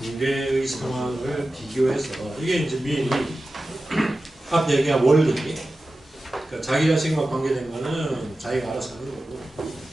두 개의 상황을 비교해서 이게 이제 미리 앞에 얘기한 원리 그러니까 자기 자신과 관계된 거는 자기가 알아서 하는 거고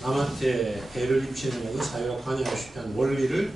남한테 해를 입히는 것은 사회가 관여할 수 있다는 원리를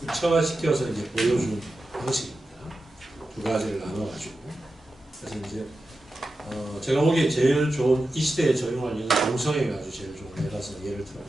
구체화시켜서 이제 보여준 방식입니다. 두 가지를 나눠가지고 그래서 이제 어 제가 보기에 제일 좋은 이 시대에 적용할 예는 동성애가 아주 제일 좋은 예라서 예를 들어요.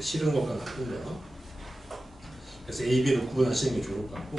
싫은 것과 나쁜 거. 그래서 A, B를 구분하시는 게 좋을 것 같고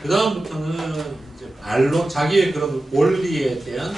그 다음부터는 이제 반론 자기의 그런 원리에 대한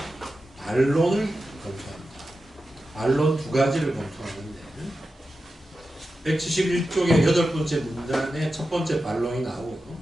반론을 검토합니다. 반론 두 가지를 검토하는데 171쪽의 여덟 번째 문단의 첫 번째 반론이 나오고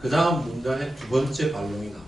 그 다음 문단의 두 번째 반론이 나옵니다.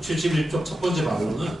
171쪽 첫 번째 반론은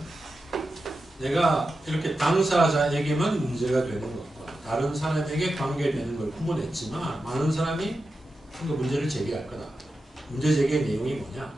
내가 이렇게 당사자에게만 문제가 되는 것과 다른 사람에게 관계되는 걸 구분했지만 많은 사람이 그 문제를 제기할 거다. 문제 제기의 내용이 뭐냐?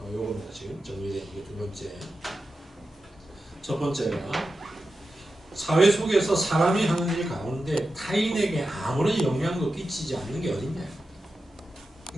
어, 요겁니다. 지금 정리된 이게 두 번째. 첫 번째가 사회 속에서 사람이 하는 일 가운데 타인에게 아무런 영향도 끼치지 않는 게 어딨냐.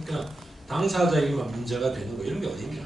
그러니까 당사자에게만 문제가 되는 거 이런 게 어딨냐.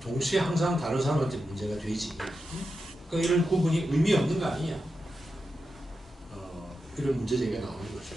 동시에 항상 다른 사람한테 문제가 되지. 그러니까 이런 구분이 의미 없는 거 아니냐. 어, 이런 문제 제기가 나오는 거죠.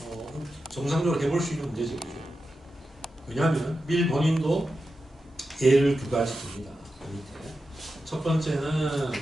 어, 정상적으로 해볼 수 있는 문제 제기죠. 왜냐하면 밀 본인도 예를 두 가지 듭니다. 그. 첫 번째는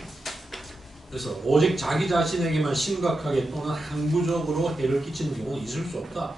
그래서 오직 자기 자신에게만 심각하게 또는 항구적으로 해를 끼치는 경우는 있을 수 없다.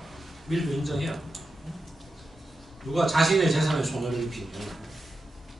밀도 인정해요. 누가 자신의 재산에 손해를 입히면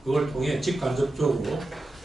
그걸 통해 직간접적으로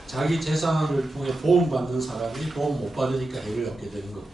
자기 재산을 통해 도움받는 사람이 도움 못 받으니까 해를 얻게 되는 거고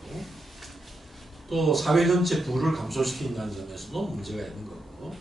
또 사회 전체 부를 감소시킨다는 점에서도 문제가 있는 거고.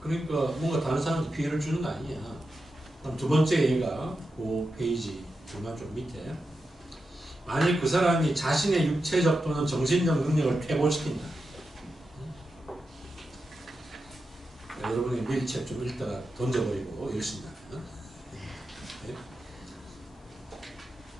그러니까 뭔가 다른 사람한테 피해를 주는 거 아니냐. 그럼 두 번째 얘가 그 페이지 그만 좀 밑에. 만일 그 사람이 자신의 육체적 또는 정신적 능력을 퇴보시킨다 여러분이 밀책 좀 읽다가 던져버리고 이러신다면. 네.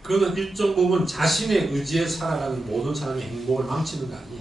그거는 일정 부분 자신의 의지에 살아가는 모든 사람의 행복을 망치는 거 아니야.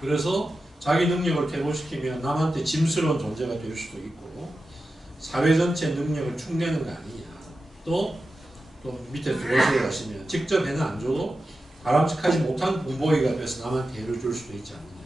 그래서 자기 능력을 퇴보시키면 남한테 짐스러운 존재가 될 수도 있고 사회 전체 능력을 축내는 거 아니냐 또, 또 밑에 두 번째로 가시면 직접 해는 안 줘도 바람직하지 못한 공보기가 돼서 남한테 해를 줄 수도 있지 않느냐.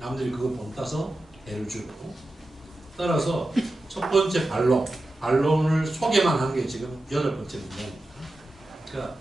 남들이 그거 본따서 해를 주고 따라서 첫 번째 반론 반론을 소개만 한 게 지금 여덟 번째 문제입니다. 그러니까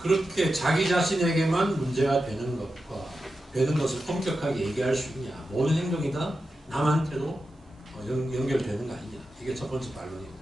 그렇게 자기 자신에게만 문제가 되는 것과 되는 것을 엄격하게 얘기할 수 있냐. 모든 행동이 다. 남한테도 어, 연, 연결되는 거 아니냐. 이게 첫 번째 반론이고요.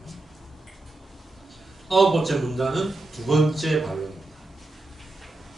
아홉 번째 문단은 두 번째 반론입니다.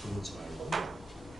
두 번째 반론.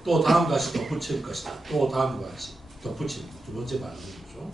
또 다음 것이 덧붙일 것이다. 또 다음 것이 덧붙인 두 번째 반론이죠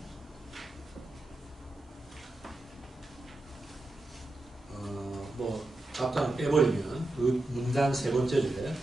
어, 뭐 잡담 빼버리면 그 문단 세 번째 줄에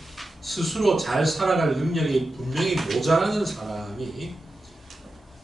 스스로 잘 살아갈 능력이 분명히 모자라는 사람이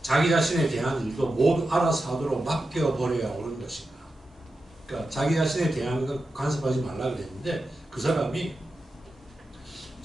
자기 자신에 대한 일도 모두 알아서 하도록 맡겨버려야 옳은 것인가. 그러니까 자기 자신에 대한 건 간섭하지 말라 그랬는데 그 사람이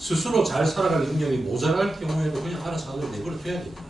스스로 잘 살아갈 능력이 모자랄 경우에도 그냥 알아서 하도록 내버려 둬야 된다.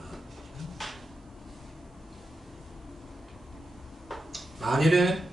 만일에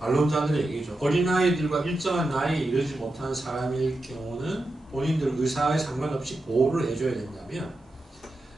반론자들의 얘기죠. 어린아이들과 일정한 나이에 이르지 못한 사람일 경우는 본인들 의사에 상관없이 보호를 해줘야 된다면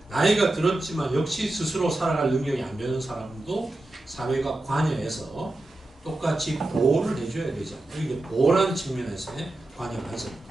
나이가 들었지만 역시 스스로 살아갈 능력이 안 되는 사람도 사회가 관여해서 똑같이 보호를 해줘야 되지 않나요? 이게 보호라는 측면에서의 관여를 해석입니다.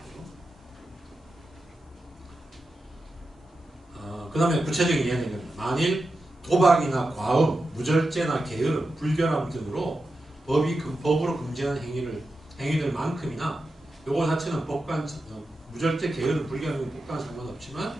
어, 그 다음에 구체적인 예는 만일 도박이나 과음, 무절제나 게으름, 불결함 등으로 법이 그 법으로 금지하는 행위를 행위들만큼이나 요거 자체는 법관 어, 무절제 게으름 불결함이 법관 상관없지만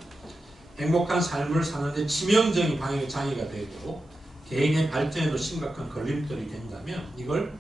행복한 삶을 사는데 치명적인 방해 장애가 되고 개인의 발전에도 심각한 걸림돌이 된다면 이걸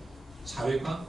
사회가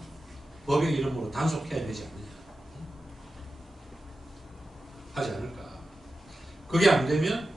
법의 이름으로 단속해야 되지 않느냐. 하지 않을까 그게 안 되면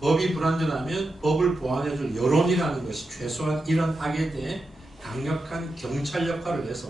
법이 불완전하면 법을 보완해줄 여론이라는 것이 최소한 이런 악에 대해 강력한 경찰 역할을 해서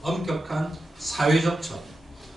엄격한 사회적 처벌,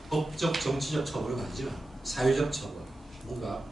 법적 정치적 처벌은 아니지만 사회적 처벌, 뭔가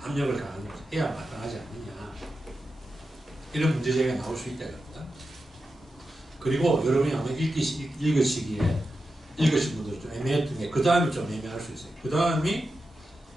압력을 가하는 것 해야 마땅하지 않느냐 이런 문제제기가 나올 수 있다 이겁니다. 그리고 여러분이 아마 읽기, 읽으시기에 읽으신 분들은 좀 애매했던 게 그 다음이 좀 애매할 수 있어요. 그 다음이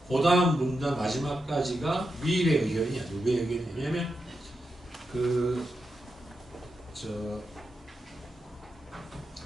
그 다음 문단 마지막까지가 미일의 의견이야. 누구의 의견이냐. 왜냐면 그, 저,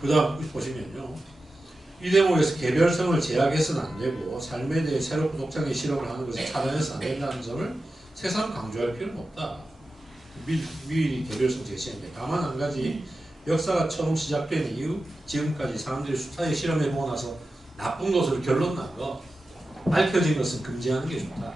그 다음 보시면요. 이 대목에서 개별성을 제약해서는 안 되고 삶에 대해 새롭고 독창의 실험을 하는 것을 차단해서 안 된다는 점을 새삼 강조할 필요는 없다. 미, 미일이 개별성 제시했는데 다만 한 가지 역사가 처음 시작된 이후 지금까지 사람들이 수타에 실험해보고 나서 나쁜 것으로 결론 난거 밝혀진 것은 금지하는 게 좋다.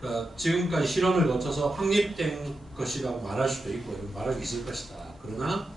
그러니까 지금까지 실험을 거쳐서 확립된 것이라고 말할 수도 있고 말할 수 있을 것이다. 그러나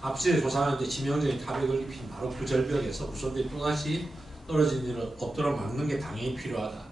앞시에 조사하는데 치명적인 타격을 입힌 바로 그 절벽에서 후손들이 또다시 떨어진 일을 없도록 막는 게 당연히 필요하다.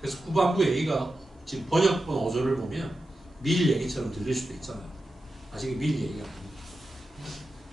그래서 후반부 얘기가 지금 번역본 어조를 보면 밀 얘기처럼 들릴 수도 있잖아요. 아직 밀 얘기가 아닙니다.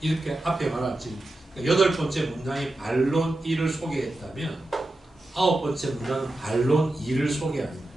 이렇게 앞에 말한 지금 여덟 번째 문장이 반론 1을 소개했다면 아홉 번째 문장은 반론 2를 소개하는 거예요.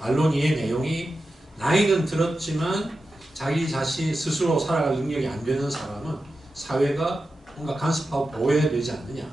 반론 2의 내용이 나이는 들었지만 자기 자신 스스로 살아갈 능력이 안 되는 사람은 사회가 뭔가 간섭하고 보호해야 되지 않느냐.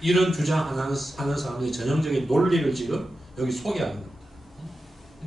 이런 주장하는 하는 사람들의 전형적인 논리를 지금 여기 소개하는 겁니다.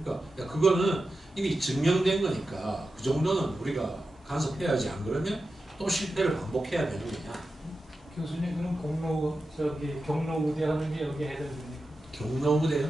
그러니까 야, 그거는 이미 증명된 거니까 그 정도는 우리가 간섭해야지 안 그러면 또 실패를 반복해야 되는 거냐. 교수님 그럼 공로 저기 경로 우대 하는 게 여기 해당됩니까? 경로 우대요?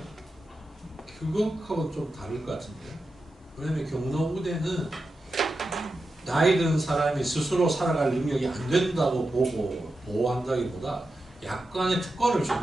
그거하고 좀 다를 것 같은데요. 왜냐면 경로 우대는 나이 든 사람이 스스로 살아갈 능력이 안 된다고 보고 보호한다기보다 약간의 특권을 주는.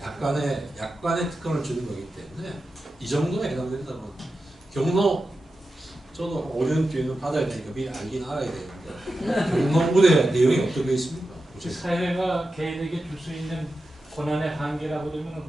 약간의 약간의 특권을 주는 거기 때문에 이 정도에 해당된다면 경로 저도 5년 뒤에는 받아야 되니까 미리 알긴 알아야 되는데 경로 우대 내용이 어떻게 있습니까? 그 사회가 개인에게 줄 수 있는 권한의 한계라고 그러면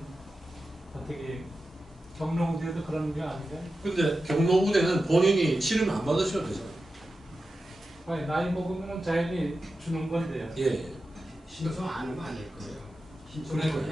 어떻게 경로 우대도 그런 게 아닌가요? 근데 경로우대는 본인이 싫으면 안 받으셔도 되잖아요. 아니, 나이 먹으면 자연히 주는 건데요. 예, 예. 신청 안 하면 아닐 거예요.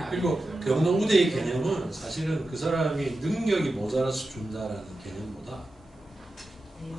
그리고 경로우대의 개념은 사실은 그 사람이 능력이 모자라서 준다라는 개념보다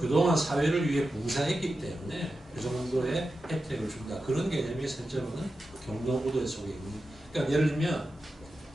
그동안 사회를 위해 봉사했기 때문에 그 정도의 혜택을 준다. 그런 개념이 실제로는 경로우대 속에 있는 그러니까 예를 들면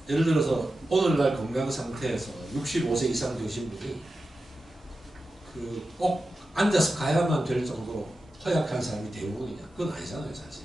예를 들어서 오늘날 건강 상태에서 65세 이상 되신 분이 그꼭 앉아서 가야만 될 정도로 허약한 사람이 대부분이냐? 그건 아니잖아요 사실.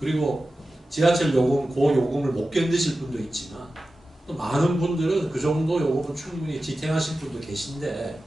그리고 지하철 요금 고 요금을 못 견디실 분도 있지만 또 많은 분들은 그 정도 요금은 충분히 지탱하실 분도 계신데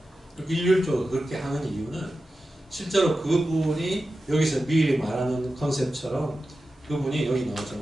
일률적으로 그렇게 하는 이유는 실제로 그분이 여기서 미리 말하는 컨셉처럼 그분이 여기 나오죠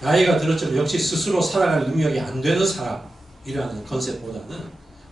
나이가 들었지만 역시 스스로 살아갈 능력이 안 되는 사람이라는 컨셉보다는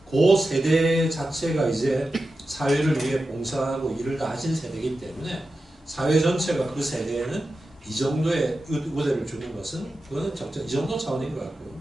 그 세대 자체가 이제 사회를 위해 봉사하고 일을 다 하신 세대이기 때문에 사회 전체가 그 세대에는 이 정도의 의- 우대를 주는 것은 그거는 적정 이 정도 차원인 것 같고요.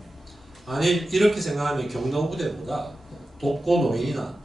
아니 이렇게 생각하면 경로부대보다 독거 노인이나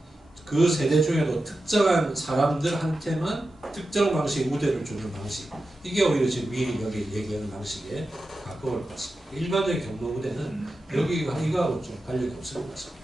그 세대 중에도 특정한 사람들한테만 특정 방식의 우대를 주는 방식 이게 오히려 지금 미리 여기 얘기하는 방식에 가까울 것 같습니다. 일반적인 경로부대는 여기 이거하고 좀 관련이 없을 것 같습니다.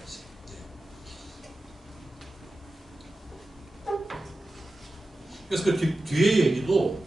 네. 그래서 그 뒤, 뒤에 얘기도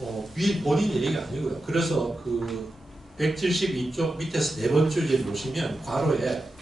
어, 위 본인 얘기가 아니고요. 그래서 그 172쪽 밑에서 네 번째 줄 보시면 괄호에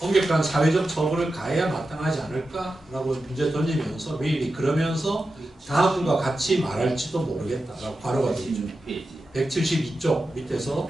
엄격한 사회적 처벌을 가해야 마땅하지 않을까라고 문제 던지면서 미리 그러면서 다음과 같이 말할지도 모르겠다라고 있죠. 페이지 172쪽 밑에서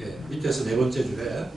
예, 밑에서 네 번째 줄에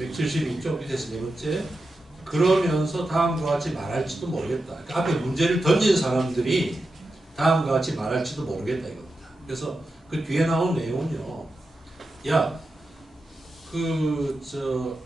172쪽 밑에서 네 번째 그러면서 다음과 같이 말할지도 모르겠다. 그러니까 앞에 문제를 던진 사람들이 다음과 같이 말할지도 모르겠다 이겁니다. 그래서 그 뒤에 나온 내용은요. 야, 그 저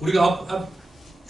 우리가 앞, 앞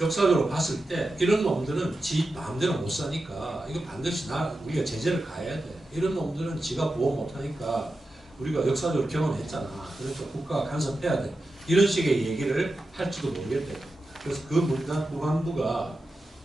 역사적으로 봤을 때 이런 놈들은 지 마음대로 못 사니까 이거 반드시 나 우리가 제재를 가해야 돼. 이런 놈들은 지가 보호 못 하니까 우리가 역사적으로 경험했잖아. 그러니까 국가가 간섭해야 돼. 이런 식의 얘기를 할지도 모르겠대요. 그래서 그 문단 후반부가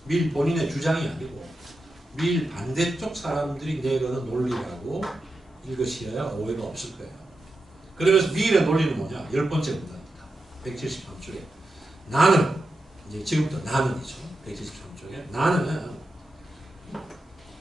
밀 본인의 주장이 아니고 밀 반대쪽 사람들이 내거는 논리라고 읽으셔야 오해가 없을 거예요. 그러면서 밀의 논리는 뭐냐? 열 번째 문단입니다. 173쪽에 나는 이제 지금부터 나는이죠. 173쪽에 나는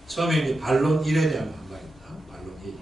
처음에 이제 반론 1에 대한 반박입니다. 반론 1.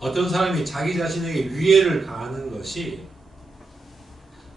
어떤 사람이 자기 자신에게 위해를 가하는 것이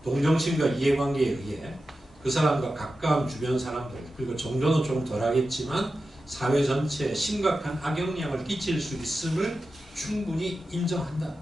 동정심과 이해관계에 의해 그 사람과 가까운 주변 사람들 그리고 정도는 좀 덜하겠지만 사회 전체에 심각한 악영향을 끼칠 수 있음을 충분히 인정한다.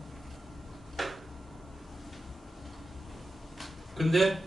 근데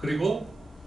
그리고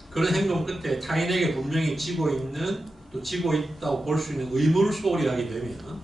그런 행동 끝에 타인에게 분명히 지고 있는 또 지고 있다고 볼 수 있는 의무를 소홀히 하게 되면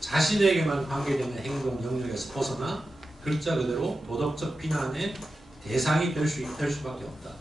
자신에게만 관계되는 행동 영역에서 벗어나 글자 그대로 도덕적 비난의 대상이 될, 수, 될 수밖에 없다.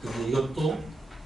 근데 이것도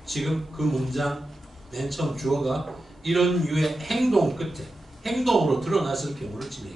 지금 그 문장 맨 처음 주어가 이런 유의 행동 끝에 행동으로 드러났을 경우를 지금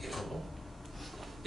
계속.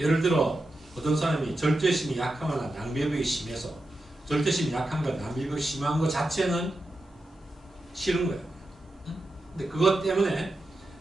예를 들어 어떤 사람이 절제심이 약하거나 낭비벽이 심해서 절대심이 약한 것, 낭비벽이 심한 것 자체는 싫은 거예요. 응? 근데 그것 때문에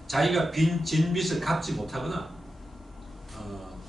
자기가 빈 진빚을 갚지 못하거나 어,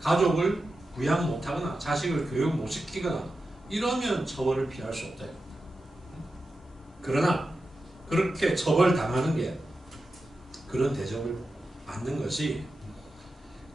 가족을 부양 못하거나 자식을 교육 못 시키거나 이러면 처벌을 피할 수 없다. 그러나 그렇게 처벌 당하는 게 그런 대접을 받는 것이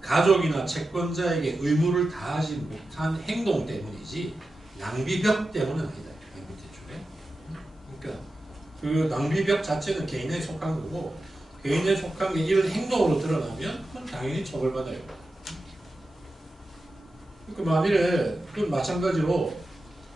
가족이나 채권자에게 의무를 다하지 못한 행동 때문이지 낭비벽 때문은 아니다. 맨 밑에 쪽에. 그러니까 그 낭비벽 자체는 개인에 속한 거고 개인에 속한 게 이런 행동으로 드러나면 그건 당연히 처벌받아요. 그러니까 만일에 그 마찬가지로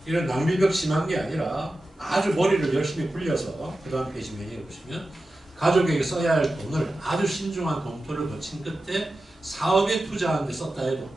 이런 낭비벽 심한 게 아니라 아주 머리를 열심히 굴려서 그 다음 페이지 메뉴를 보시면 가족에게 써야 할 돈을 아주 신중한 검토를 거친 끝에 사업에 투자하는 데 썼다 해도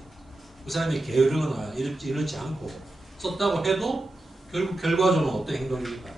그 사람이 게으르거나 이렇지 이렇지 않고 썼다고 해도 결국 결과적으로 어떤 행동입니까?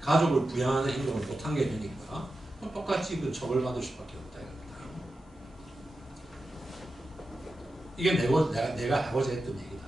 가족을 부양하는 행동을 못한 게 되니까 똑같이 그 처벌받을 수밖에 없다 이겁니다. 이게 내가, 내가, 내가 하고자 했던 얘기다.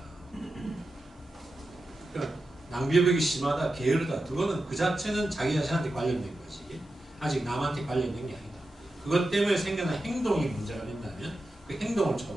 그러니까 낭비벽이 심하다, 게으르다, 그거는 그 자체는 자기 자신한테 관련된 거지. 아직 남한테 관련된 게 아니다. 그것 때문에 생겨난 행동이 문제가 된다면 그 행동을 거죠.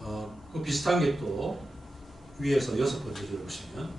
어, 그 비슷한 게 또 위에서 여섯 번째 줄 보시면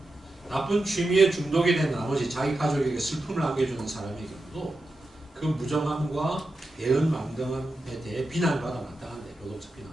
나쁜 취미에 중독이 된 나머지 자기 가족에게 슬픔을 안겨주는 사람의 경우도 그 무정함과 배은망덕함에 대해 비난받아 마땅한데 도덕적 비난.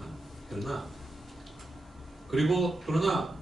그러나 그리고 그러나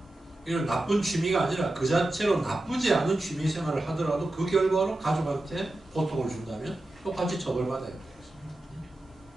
이런 나쁜 취미가 아니라 그 자체로 나쁘지 않은 취미 생활을 하더라도 그 결과로 가족한테 고통을 준다면 똑같이 처벌받아요.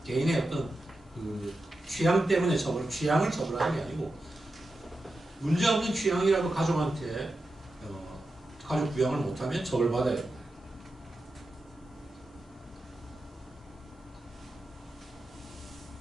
개인의 어떤 그 취향 때문에 처벌, 취향을 처벌하는 게 아니고 문제 없는 취향이라도 가족한테 어, 가족 부양을 못하면 처벌받아요.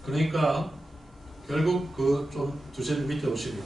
그러니까 결국 그 좀 두세 줄 밑에 오시면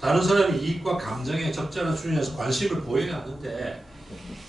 다른 사람이 이익과 감정에 적절한 수준에서 관심을 보여야 하는데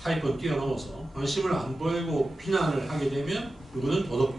타입은 뛰어넘어서 관심을 안 보이고 비난을 하게 되면 누구는 도덕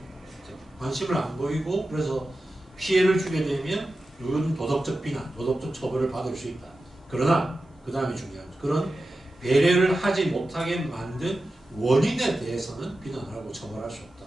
관심을 안 보이고 그래서 피해를 주게 되면 누구는 도덕적 비난, 도덕적 처벌을 받을 수 있다. 그러나 그 다음이 중요한 그런 배려를 하지 못하게 만든 원인에 대해서는 비난하고 처벌할 수 없다.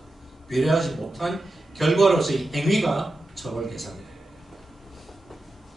배려하지 못한 결과로서의 행위가 처벌 대상이다.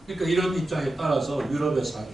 그러니까 이런 입장에 따라서 유럽의 상-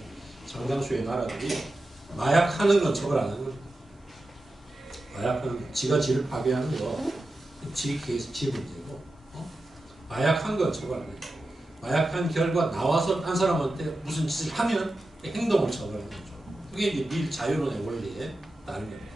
상당수의 나라들이 마약하는 건 처벌 안 하는 겁니다. 마약하는 거, 지가 지를 파괴하는 거, 지 케이스, 지 문제고, 어? 마약한 건 처벌 안 해요. 마약한 결과 나와서 한 사람한테 무슨 짓을 하면 그 행동을 처벌하는 거죠. 그게 이제 밀 자유론의 원리에 따른 겁니다.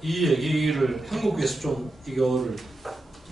이 얘기를 한국에서 좀 이거를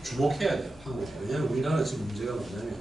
주목해야 돼요. 한국에. 왜냐하면 우리나라 지금 문제가 뭐냐면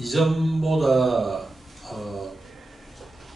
이전보다 어,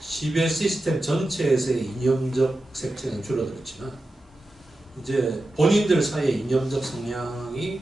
지배 시스템 전체에서의 이념적 색채는 줄어들었지만 이제 본인들 사이의 이념적 성향이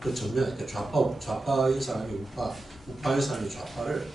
그 전면, 그러니까 좌파, 좌파인 사람이 우파, 우파인 사람이 좌파를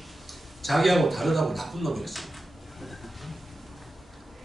자기하고 다르다고 나쁜 놈이었어요.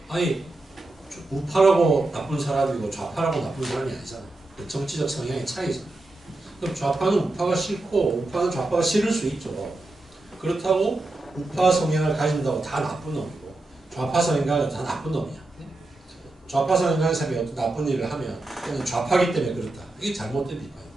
아니 우파라고 나쁜 사람이고 좌파라고 나쁜 사람이 아니잖아. 그 정치적 성향의 차이잖아. 그럼 좌파는 우파가 싫고 우파는 좌파가 싫을 수 있죠. 그렇다고 우파 성향을 가진다고 다 나쁜 놈이고 좌파 성향을 다 나쁜 놈이야. 좌파 성향을 사람이 어떤 나쁜 일을 하면 걔는 좌파기 때문에 그렇다. 이게 잘못된 비판이야.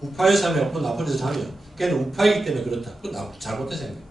우파의 사람이 어떤 나쁜 짓을 하면 걔는 우파이기 때문에 그렇다. 그건 나, 잘못된 생각이야.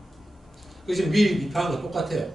그 지금 미리 비판한 거 똑같아요.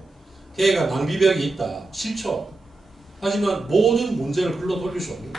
걔가 낭비벽이 있다. 싫죠. 하지만 모든 문제를 흘러 돌릴 수 없는.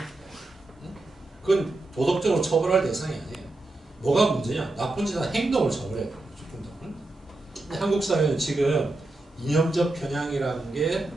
응? 그건 도덕적으로 처벌할 대상이 아니에요. 뭐가 문제냐? 나쁜 짓한 행동을 처벌해야 돼요. 행동을. 근데 한국 사회는 지금 이념적 편향이라는 게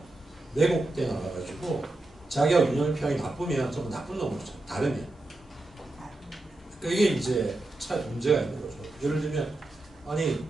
왜곡돼 나가가지고 자기가 이념 편향이 나쁘면 좀 나쁜 놈으로 다르면 그러니까 이게 이제 차 문제가 있는 거죠. 예를 들면 아니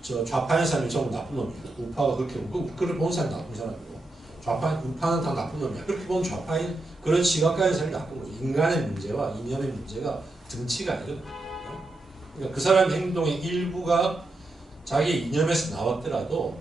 저 좌파의 사람이 전부 나쁜 놈이야. 우파가 그렇게 보고 그 그걸 본 사람이 나쁜 사람이고 좌파 우파는 다 나쁜 놈이야. 그렇게 보면 좌파인 그런 시각가의 사람이 나쁜 거죠. 인간의 문제와 이념의 문제가 등치가 아니거든. 그러니까 그 사람 행동의 일부가 자기 이념에서 나왔더라도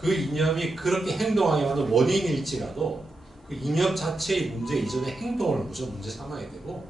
그 이념이 그렇게 행동하게 만든 원인일지라도 그 이념 자체의 문제 이전의 행동을 우선 문제 삼아야 되고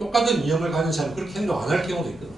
똑같은 이념을 가진 사람이 그렇게 행동 안 할 경우도 있거든요.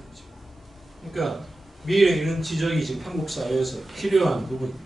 그러니까 미래 이런 지적이 지금 한국 사회에서 필요한 부분이다.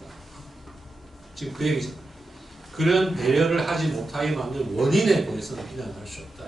지금 그 얘기잖아요. 그런 배려를 하지 못하게 만든 원인에 대해서는 비난할 수 없다.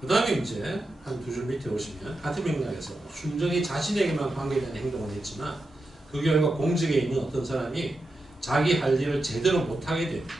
그 다음에 이제 한 두 줄 밑에 오시면 같은 맥락에서 순전히 자신에게만 관계된 행동을 했지만 그 결과 공직에 있는 어떤 사람이 자기 할 일을 제대로 못하게 됩니다.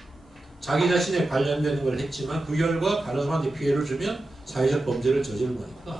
자기 자신에 관련되는 걸 했지만 그 결과 다른 사람한테 피해를 주면 사회적 범죄를 저지른 거니까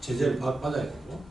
제재를 받- 받아야 되고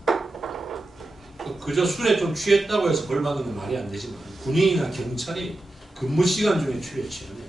그- 그저 술에 좀 취했다고 해서 벌 받는 건 말이 안 되지만 군인이나 경찰이 근무 시간 중에 술에 취하면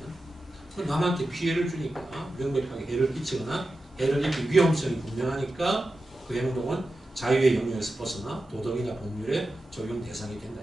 그 남한테 피해를 주니까 명백하게 해를 끼치거나 해를 입힐 위험성이 분명하니까 그 행동은 자유의 영역에서 벗어나 도덕이나 법률의 적용 대상이 된다.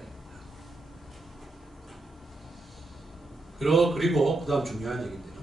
그리고 그 다음 중요한 얘기인데요.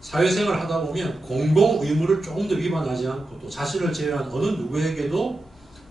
사회생활 하다 보면 공공 의무를 조금 더 위반하지 않고 또 자신을 제외한 어느 누구에게도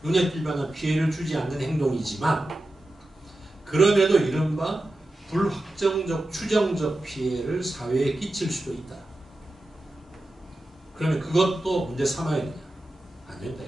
눈에 띌 만한 피해를 주지 않는 행동이지만 그럼에도 이른바 불확정적 추정적 피해를 사회에 끼칠 수도 있다. 그러면 그것도 문제 삼아야 되냐? 안 된다.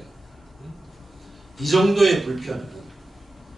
이 정도의 불편은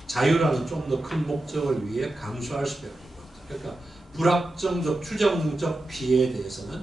자유라는 좀 더 큰 목적을 위해 감수할 수밖에 없다. 그러니까 불확정적 추정적 피해에 대해서는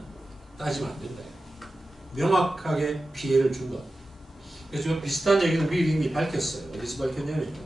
따지면 안 된다. 명확하게 피해를 준 것. 그래서 저 비슷한 얘기는 미리 이미 밝혔어요. 어디서 밝혔냐면요.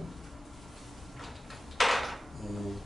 어,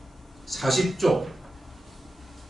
40조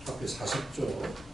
앞에 40조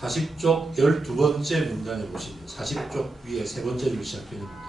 40쪽 12번째 문단에 보시면 40쪽 위에 세 번째로 시작되는 문단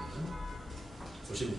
보시면요.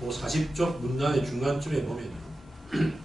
그 40쪽 문단의 중간쯤에 보면요.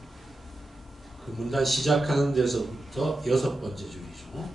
그 문단 시작하는 데서부터 여섯 번째 줄이죠.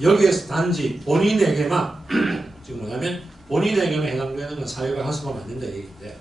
여기에서 단지 본인에게만 지금 뭐냐면 본인에게만 해당되는 건 사회가 하수가 맞는다 얘기인데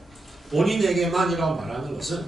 본인에게만이라고 말하는 것은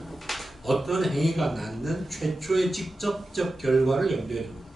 어떤 행위가 낳는 최초의 직접적 결과를 염두에 둡니다.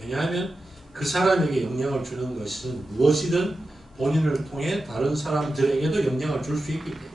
왜냐하면 그 사람에게 영향을 주는 것은 무엇이든 본인을 통해 다른 사람들에게도 영향을 줄 수 있기 때문이다.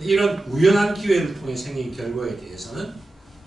이런 우연한 기회를 통해 생긴 결과에 대해서는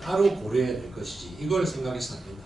따로 고려해야 될 것이지 이걸 생각해서는 안 된다.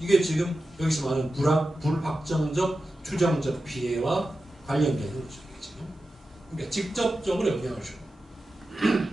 이게 지금 여기서 말하는 불확, 불확정적 추정적 피해와 관련되는 거죠. 지금. 그러니까 직접적으로 영향을 주고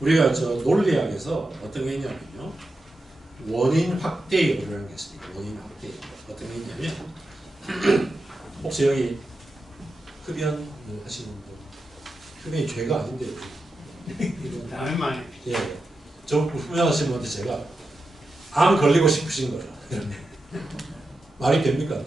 우리가 저 논리학에서 어떤 게 있냐면요. 원인 확대 여부라는 게 있습니다. 원인 확대. 어떤 게 있냐면 혹시 여기 흡연 하시는 분 흡연이 죄가 아닌데 다음에 예, 저 흡연하시는 분한테 제가 암 걸리고 싶으신 거죠. 말이 됩니까?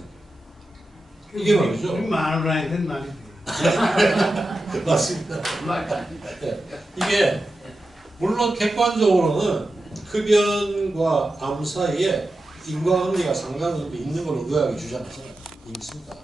이게 말이죠. 말이 돼. 맞습니다. 말이 안 돼. 예, 이게 물론 객관적으로는 흡연과 암 사이에 인과관계가 상당히 있는 걸로 의학이 주장해서 있습니다.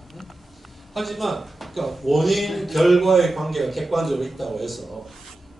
하지만 그러니까 원인 결과의 관계가 객관적으로 있다고 해서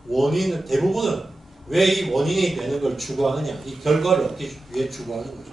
원인은 대부분은 왜 이 원인이 되는 걸 추구하느냐? 이 결과를 얻기 위해 추구하는 거죠.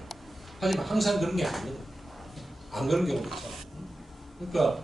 하지만 항상 그런 게 아니에요. 안 그런 경우도 있죠. 그러니까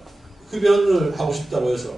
흡연을 하고 싶다고 해서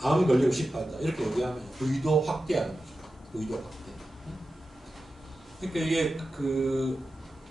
암 걸리고 싶어 한다. 이렇게 얘기하면 의도 확대하는 거죠. 의도 확대. 그러니까 이게 그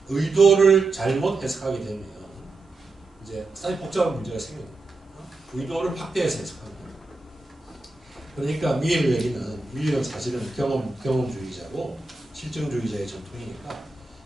의도를 잘못 해석하게 되면 이제 사실 복잡한 문제가 생겨요. 의도를 확대해서 해석하는. 그러니까 미일 얘기는 미일은 사실은 경험 경험주의자고 실증주의자의 전통이니까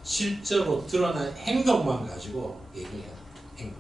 실제로 드러난 행동만 가지고 얘기를 해요. 행동.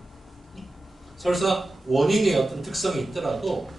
설사 원인의 어떤 특성이 있더라도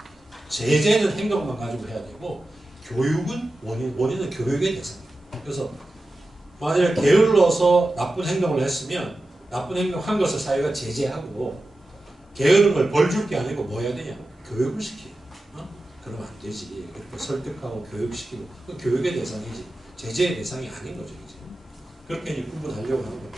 제재는 행동만 가지고 해야 되고 교육은 원인 원인은 교육의 대상이에요. 그래서 만약에 게을러서 나쁜 행동을 했으면 나쁜 행동한 것을 사회가 제재하고 게으른 걸 벌 줄 게 아니고 뭐 해야 되냐? 교육을 시켜요. 어? 그러면 안 되지. 그렇게 설득하고 교육시키고 그 교육의 대상이지 제재의 대상이 아닌 거죠. 이제. 그렇게 이제 구분하려고 하는 거예요.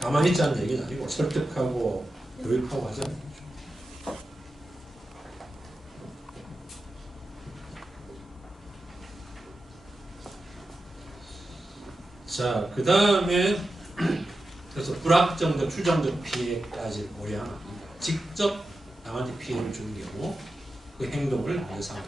가만히 있자는 얘기는 아니고 설득하고 교육하고 하자는 얘기죠. 자, 그 다음에 그래서 불확정적, 추정적 피해까지 됩니다. 직접 남한테 피해를 주는 경우 그 행동을 문제 삼아요.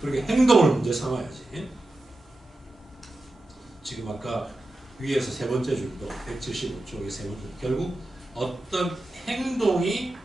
그렇게 행동을 문제 삼아야지. 지금 아까 위에서 세 번째 줄도 175쪽의 세 번째 줄. 결국 어떤 행동이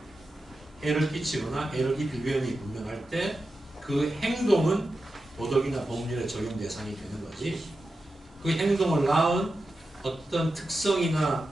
해를 끼치거나 해를 입힐 위험이 분명할 때 그 행동은 도덕이나 법률의 적용 대상이 되는 거지. 그 행동을 낳은 어떤 특성이나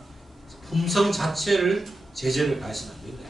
품성 자체를 제재를 가해서는 안 된다.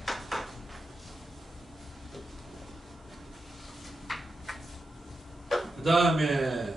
그 다음에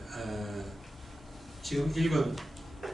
지금 읽은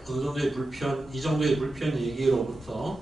어느 정도의 불편, 이 정도의 불편 얘기로부터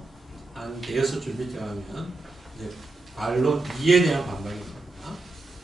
한 대여섯 줄 밑에 가면 이제 반론 2에 대한 나옵니다.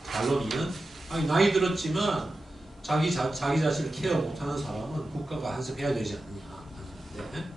반론 2는 아니 나이 들었지만 자기 자, 자기 자신을 케어 못하는 사람은 국가가 한습해야 되지 않느냐 하는데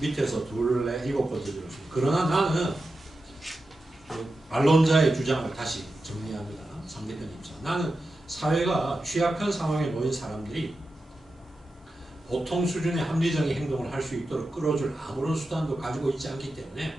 밑에서 둘레 일곱 번째 줄을 그러나 나는 그 반론자의 주장을 다시 정리합니다. 상대편 입장. 나는 사회가 취약한 상황에 놓인 사람들이 보통 수준의 합리적인 행동을 할 수 있도록 끌어줄 아무런 수단도 가지고 있지 않기 때문에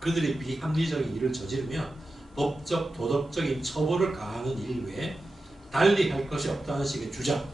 그들이 비합리적인 일을 저지르면 법적, 도덕적인 처벌을 가하는 일 외에 달리 할 것이 없다는 식의 주장에는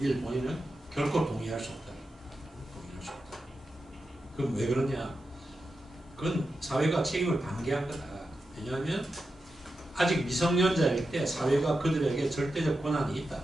일 본인은 결코 동의할 수 없다. 그럼 왜 그러냐? 그건 사회가 책임을 방기한 거다. 왜냐하면 아직 미성년자일 때 사회가 그들에게 절대적 권한이 있다.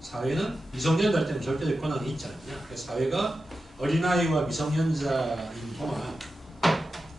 사회는 미성년자일 때는 절대적 권한이 있지 않느냐. 그래서 사회가 어린아이와 미성년자인 동안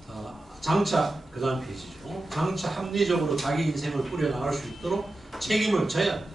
어, 장차 그 다음 페이지죠. 장차 합리적으로 자기 인생을 꾸려나갈 수 있도록 책임을 져야 한다.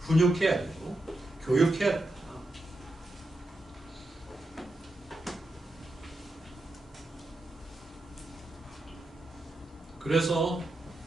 훈육해야 되고 교육해야 된다. 그래서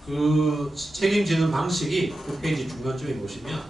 그 책임지는 방식이 그 페이지 중간쯤에 보시면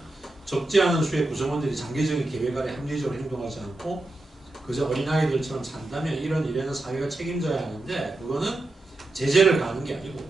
적지 않은 수의 구성원들이 장기적인 계획 아래 합리적으로 행동하지 않고 그저 어린아이들처럼 산다면 이런 일에는 사회가 책임져야 하는데 그거는 제재를 가는 게 아니고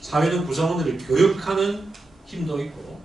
사회는 구성원들을 교육하는 힘도 있고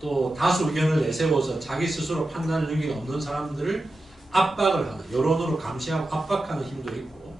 또 다수 의견을 내세워서 자기 스스로 판단 능력이 없는 사람들을 압박을 하는 여론으로 감시하고 압박하는 힘도 있고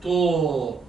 또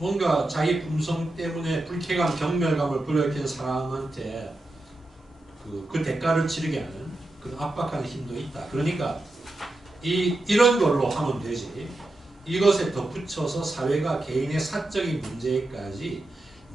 뭔가 자기 품성 때문에 불쾌감, 경멸감을 불러일으키는 사람한테 그, 그 대가를 치르게 하는 그 압박하는 힘도 있다. 그러니까 이 이런 걸로 하면 되지. 이것에 덧붙여서 사회가 개인의 사적인 문제까지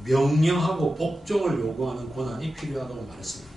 명령하고 복종을 요구하는 권한이 필요하다고 말했습니다.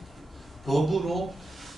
법으로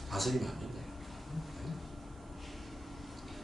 다스리면 안 된다.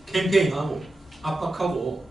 캠페인하고 압박하고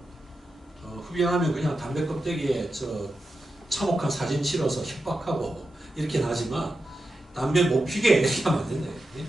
어, 흡연하면 그냥 담배 껍데기에 저 참혹한 사진 실어서 협박하고 이렇게 나지만 담배 못 피게 이렇게 하면 안 된다. 예?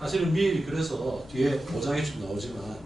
사실은 미리 그래서 뒤에 보장에 좀 나오지만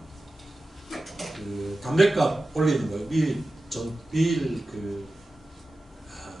그 담배값 올리는 거예요. 미일 전 미일 그 아,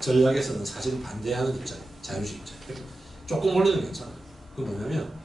전략에서는 사실 반대하는 입장, 자유주의 입장. 조금 올리는 괜찮아요. 그 뭐냐면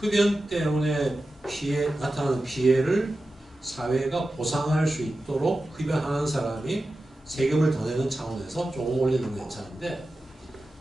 흡연 때문에 피해 나타나는 피해를 사회가 보상할 수 있도록 흡연하는 사람이 세금을 더 내는 차원에서 조금 올리는 건 괜찮은데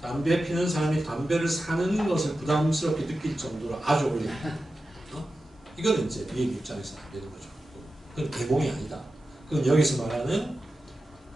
담배 피는 사람이 담배를 사는 것을 부담스럽게 느낄 정도로 아주 올리는 어? 이거는 이제 미의 입장에서 안 되는 거죠. 그건 개봉이 아니다. 그건 여기서 말하는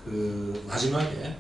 그 마지막에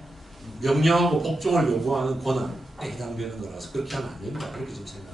명령하고 복종을 요구하는 권한에 해당되는 거라서 그렇게 하면 안 된다. 그렇게 좀 생각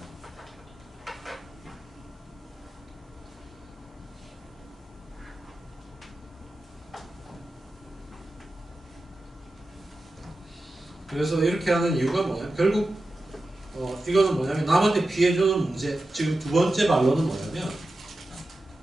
그래서 이렇게 하는 이유가 뭐냐? 결국 어, 이거는 뭐냐면 남한테 피해 주는 문제. 지금 두 번째 반론은 뭐냐면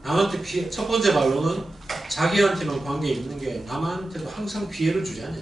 남한테 피해 첫 번째 반론은 자기한테만 관계 있는 게 남한테도 항상 피해를 주지 않냐.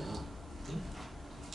응?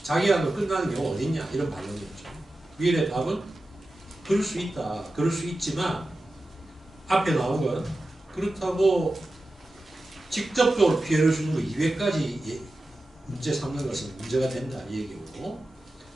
자기하고 끝나는 경우 어딨냐 이런 반론이었죠. 위의 답은 그럴 수 있다. 그럴 수 있지만 앞에 나온 건 그렇다고 직접적으로 피해를 주는 거 이외까지 예- 문제 삼는 것은 문제가 된다 이 얘기고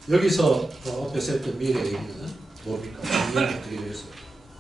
여기서 어, 앞에서 했던 미래 얘기는 뭡니까? 분명히 어떻게 되겠어요?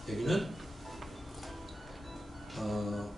여기는 어,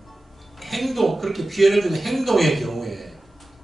행동 그렇게 피해를 주는 행동의 경우에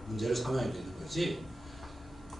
문제를 삼아야 되는 거지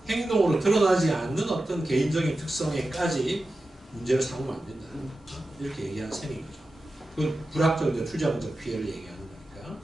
행동으로 드러나지 않는 어떤 개인적인 특성에까지 문제를 삼으면 안 된다 이렇게 얘기한 셈인 거죠. 그 불합정적 추정적 피해를 얘기하는 거니까.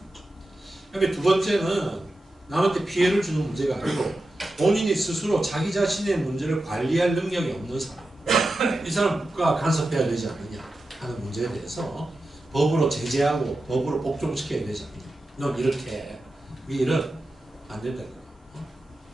그다음에 두 번째는 남한테 피해를 주는 문제가 아니고 본인이 스스로 자기 자신의 문제를 관리할 능력이 없는 사람 이 사람 국가가 간섭해야 되지 않느냐 하는 문제에 대해서 법으로 제재하고 법으로 복종시켜야 되지 않느냐 넌 이렇게 해. 이 일은 안 된다 이거야. 어?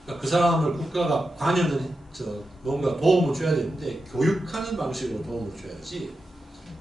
그러니까 그 사람을 국가가 관여는 저 뭔가 도움을 줘야 되는데 교육하는 방식으로 도움을 줘야지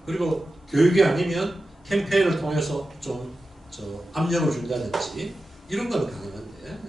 그리고 교육이 아니면 캠페인을 통해서 좀 저 압력을 준다든지 이런 건 가능한데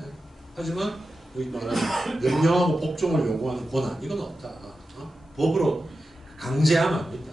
하지만 말하는 명령하고 복종을 요구하는 권한 이건 없다. 어? 법으로 강제하면 안 된다.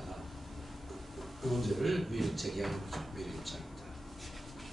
그 문제를 미리 제기하는 거죠. 미래 입장입니다.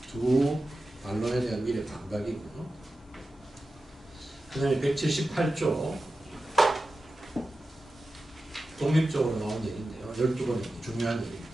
두 반론에 대한 미래 반박이고요. 그 다음에 178조 독립적으로 나온 얘기인데요. 12번이 중요한 얘기입니다.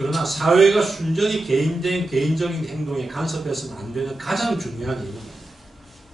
그러나 사회가 순전히 개인된 개인적인 행동에 간섭해서는 안 되는 가장 중요한?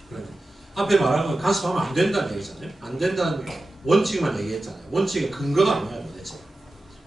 그러면 앞에 말한 건 간섭하면 안 된다는 얘기잖아요. 안 된다는 원칙만 얘기했잖아요. 원칙의 근거가 뭐야 도대체?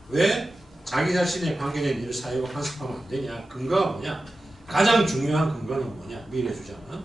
왜 자기 자신의 관계된 일을 사회가 간섭하면 안 되냐? 근거가 뭐냐? 가장 중요한 근거는 뭐냐? 미래 주장은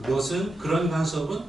그것은 그런 간섭은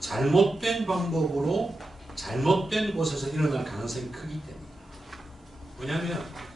잘못된 방법으로 잘못된 곳에서 일어날 가능성이 크기 때문이다. 뭐냐면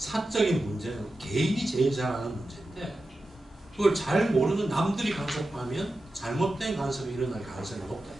사적인 문제는 개인이 제일 잘 아는 문제인데 그걸 잘 모르는 남들이 간섭하면 잘못된 간섭이 일어날 가능성이 높다.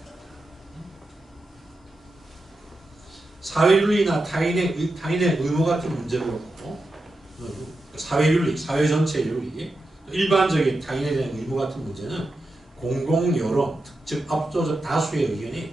사회윤리나 타인의, 의- 타인의 의무 같은 그렇고 어, 사회윤리, 사회 전체 윤리 일반적인 타인에 대한 의무 같은 문제는 공공 여론, 즉 압도적 다수의 의견이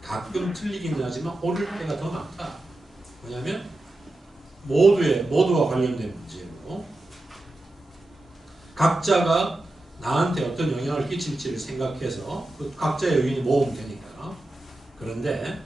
가끔 틀리긴 하지만 옳을 때가 더 많다. 뭐냐면 모두의 모두와 관련된 문제고 각자가 나한테 어떤 영향을 끼칠지를 생각해서 그 각자의 의견이 모으면 되니까 그런데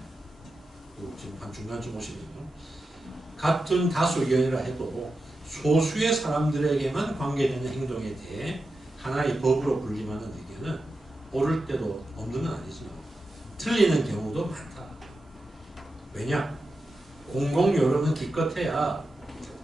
그 지금 한 중간쯤 오시면요 같은 다수 의견이라 해도 소수의 사람들에게만 관계되는 행동에 대해 하나의 법으로 분림하는 의견은 옳을 때도 없는 건 아니지만 틀리는 경우도 많다. 왜냐? 공공 여론은 기껏해야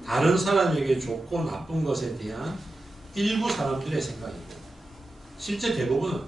다른 사람에게 좋고 나쁜 것에 대한 일부 사람들의 생각이고 실제 대부분은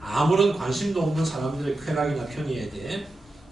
아무런 관심도 없는 사람들의 쾌락이나 편의에 대해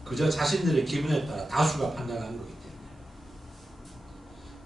그저 자신들의 기분에 따라 다수가 판단하는 거기 때문에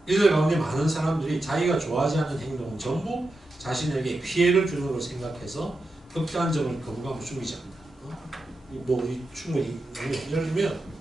이들 가운데 많은 사람들이 자기가 좋아하지 않는 행동은 전부 자신에게 피해를 주는 걸 생각해서 극단적인 거부감을 숨기지 않는다. 어? 뭐 이- 충분히 예를 들면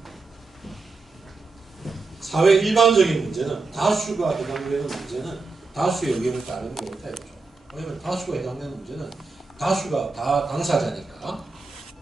사회 일반적인 문제는 다수가 해당되는 문제는 다수의 의견을 따르는 것부터 해보죠. 왜냐면 다수가 해당되는 문제는 다수가 다 당사자니까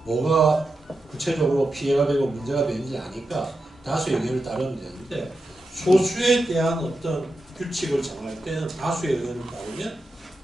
뭐가 구체적으로 피해가 되고 문제가 되는지 아니까 다수의 의견을 따르면 되는데 소수에 대한 어떤 규칙을 정할 때는 다수의 의견을 따르면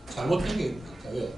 잘못된 게 있다. 왜?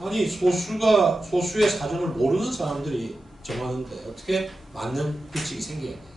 아니 소수가 소수의 사정을 모르는 사람들이 정하는데 어떻게 맞는 규칙이 생기겠냐.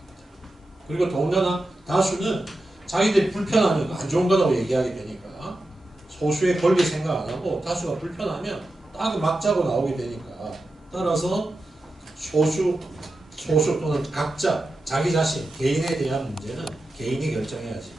그리고 더군다나 다수는 자기들이 불편하면 안 좋은 거라고 얘기하게 되니까 소수의 권리 생각 안 하고 다수가 불편하면 딱 막자고 나오게 되니까 따라서 소수 소수 또는 각자 자기 자신 개인에 대한 문제는 개인이 결정해야지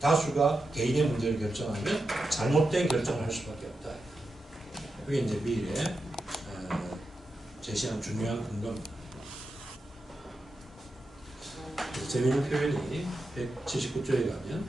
다수가 개인의 문제를 결정하면 잘못된 결정을 할 수밖에 없다. 그게 이제 미래 어, 제시한 중요한 근거입니다. 재미있는 표현이 179조에 가면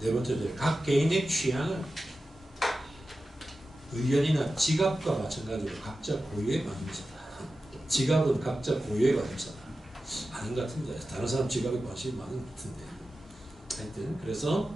네 번째 절, 각 개인의 취향은 의견이나 지갑과 마찬가지로 각자 고유의 관심사다. 지갑은 각자 고유의 관심사다. 아닌 것 같은데 다른 사람 지갑에 관심이 많은 것 같은데 하여튼 그래서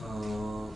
어,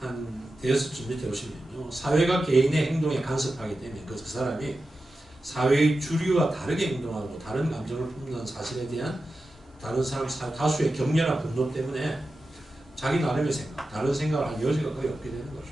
한 대여섯 쯤 밑에 오시면요 사회가 개인의 행동에 간섭하게 되면 그 사람이 사회의 주류와 다르게 행동하고 다른 감정을 품는 사실에 대한 다른 사람 사- 다수의 격렬한 분노 때문에 자기 나름의 생각, 다른 생각을 할 여지가 거의 없게 되는 거죠.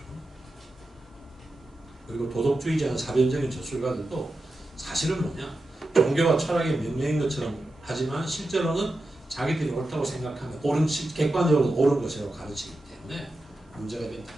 그리고 도덕주의자나 사변적인 저술가들도 사실은 뭐냐 종교와 철학의 명령인 것처럼 하지만 실제로는 자기들이 옳다고 생각하면 옳은 실- 객관적으로 옳은 것이라고 가르치기 때문에 문제가 된다.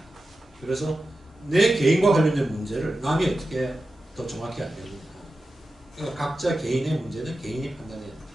그래서 내 개인과 관련된 문제를 남이 어떻게 더 정확히 알겠느냐. 그러니까 각자 개인의 문제는 개인이 판단해야 된다.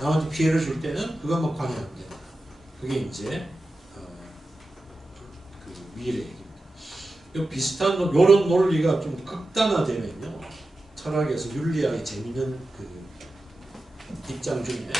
남한테 피해를 줄 때는 그것만 관여하면 된다. 그게 이제 어, 그 미래 얘기입니다. 이 비슷한 논- 요런 논리가 좀 극단화되면요. 철학에서 윤리학의 재밌는 그 입장 중에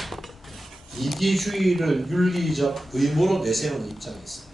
이기주의를 윤리적 의무로 내세우는 입장이 있어요.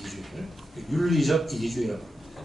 이기주의를 그 윤리적 이기주의라고 합니다.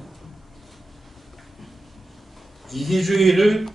이기주의를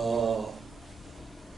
어,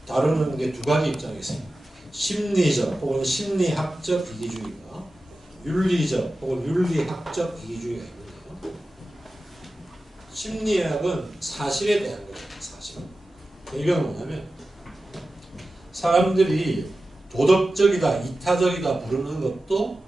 다루는 게 두 가지 입장이 있습니다. 심리적 혹은 심리학적 이기주의가 윤리적 혹은 윤리학적 이기주의가 있는데요. 심리학은 사실에 대한 거죠. 사실. 이건 뭐냐면 사람들이 도덕적이다, 이타적이다 부르는 것도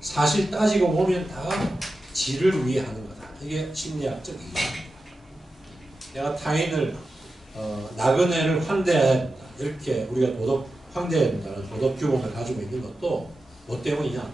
사실 따지고 보면 다 지를 위해 하는 거다. 이게 심리학적 이기주의입니다. 내가 타인을 어, 나그네를 된다. 이렇게 우리가 도덕 환대해야 된다는 도덕 규범을 가지고 있는 것도 뭐 때문이냐?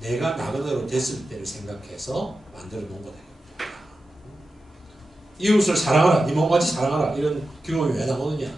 내가 나그네로 됐을 때를 생각해서 만들어 놓은 거다. 이웃을 사랑하라, 네 몸같이 사랑하라 이런 규범이 왜 나오느냐?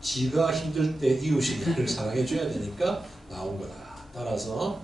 지가 힘들 때 이웃이 나를 사랑해 줘야 되니까 나온 거다. 따라서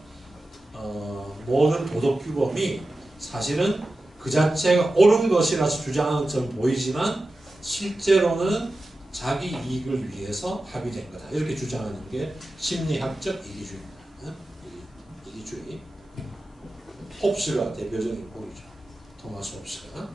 어, 모든 도덕 규범이 사실은 그 자체가 옳은 것이라서 주장하는 것처럼 보이지만 실제로는 자기 이익을 위해서 합의된 거다. 이렇게 주장하는 게 심리학적 이기주의입니다. 어? 이기- 이기주의. 홉스가 대표적인 보이죠. 토마스 홉스가.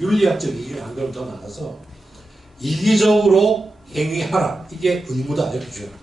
윤리학적 이기주의 안 그럼 더 나가서 이기적으로 행위하라. 이게 의무다. 이렇게 주장합니다.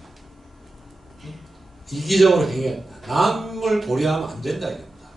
이기적으로 행위한다. 남을 고려하면 안 된다. 이겁니다.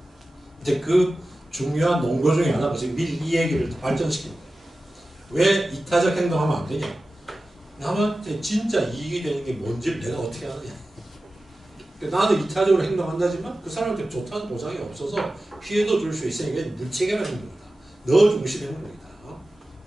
이제 그 중요한 논거 중에 하나가 지금 미리 이 얘기를 거예요. 왜 이타적 행동하면 안 되냐? 남한테 진짜 이익이 되는 게 뭔지를 내가 어떻게 아느냐? 나는 이타적으로 행동한다지만 그 사람한테 좋다는 보장이 없어서 피해도 줄 수 있으니까 무책임한 행동이다. 너 중심의 행동이다. 어?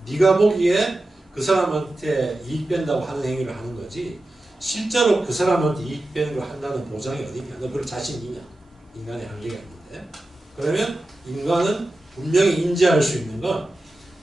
네가 보기에 그 사람한테 이익 뺀다고 하는 행위를 하는 거지 실제로 그 사람한테 이익 빼는 걸 한다는 보장이 어디냐? 너 그럴 자신 있냐? 인간의 한계가 있는데 그러면 인간은 분명히 인지할 수 있는 건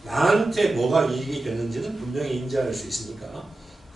나한테 뭐가 이익이 되는지는 분명히 인지할 수 있으니까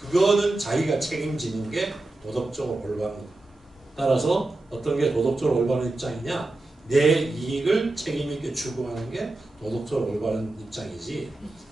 그거는 자기가 책임지는 게 도덕적으로 올바른 거다. 따라서 어떤 게 도덕적으로 올바른 입장이냐? 내 이익을 책임 있게 추구하는 게 도덕적으로 올바른 입장이지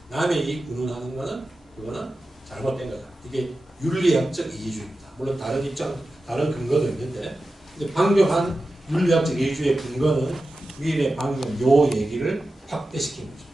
남의 이익 운운하는 거는 그거는 잘못된 거다. 이게 윤리학적 이기주의입니다. 물론 다른 입장, 다른 근거도 있는데 근데 방금 한 윤리학적 이기주의의 근거는 미래 방금 요 얘기를 확대시킨 거죠.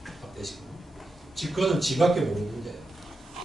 확대시킨 거. 직권은 지밖에 모르는데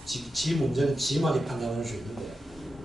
지, 지 문제는 지만이 판단할 수 있는데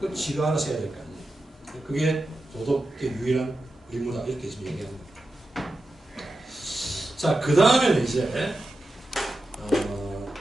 그 지가 알아서 해야 될 거 아니에요. 그게 도덕의 유일한 의무다 이렇게 지금 얘기하는 거죠. 자, 그 다음에는 이제 어,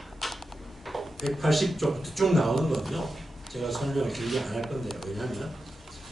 180쪽부터 쭉 나오는 거는요. 제가 설명을 길게 안 할 건데요. 왜냐하면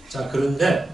자 그런데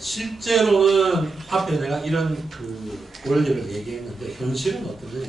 실제로는 앞에 내가 이런 그 원리를 얘기했는데 현실은 어떠느냐?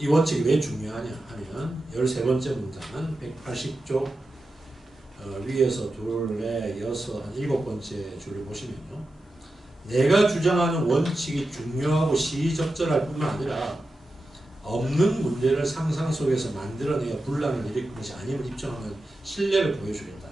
이 원칙이 왜 중요하냐 하면 13번째 문장은 180쪽 어, 위에서 둘, 넷, 여섯, 한 일곱 번째 줄을 보시면요. 내가 주장하는 원칙이 중요하고 시적절할 뿐만 아니라 없는 문제를 상상 속에서 만들어내어 분란을 일으킨 것이 아님을 입증하는 신뢰를 보여주겠다.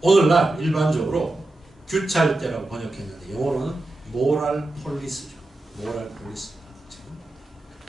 오늘날 일반적으로 규찰대라고 번역했는데 영어로는 moral police죠. moral. 지금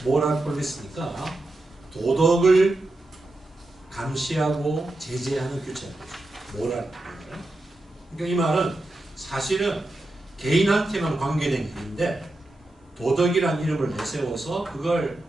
moral police니까 도덕을 감시하고 제재하는 규칙이죠. 모랄. 그러니까 이 말은 사실은 개인한테만 관계된 일인데 도덕이란 이름을 내세워서 그걸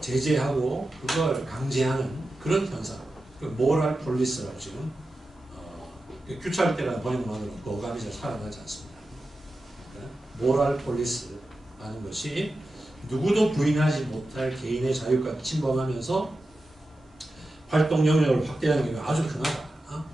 제재하고 그걸 강제하는 그런 현상. 그 moral police라고 지금 어, 그 규찰대라는 번역만으로 그 어감이 잘 살아나지 않습니다. moral police라는 것이 누구도 부인하지 못할 개인의 자유까지 침범하면서 활동 영역을 확대하는 경우가 아주 흔하다. 어?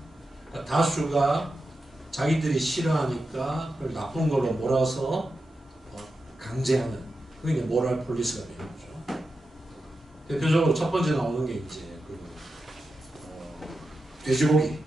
그러니까 다수가 자기들이 싫어하니까 그걸 나쁜 걸로 몰아서 어, 강제하는 그게 이제 moral police가 되는 거죠. 대표적으로 첫 번째 나오는 게 이제 그 어, 돼지고기.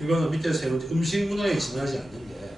이거는 밑에 세 번째 음식 문화에 지나지 않는데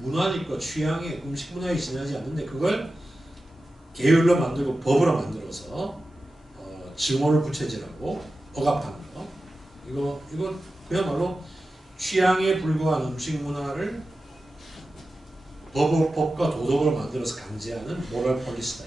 문화니까 취향에 음식 문화에 지나지 않는데 그걸 계율로 만들고 법으로 만들어서 어, 증오를 부채질하고 억압하는 거. 이거 이거 그야말로 취향에 불과한 음식 문화를 법, 법과 도덕으로 만들어서 강제하는 모랄 폴리스다.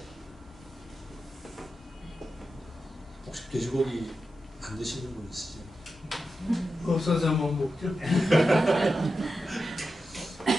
혹시 돼지고기 안 드시는 분 있으세요? 없어서 못 먹죠.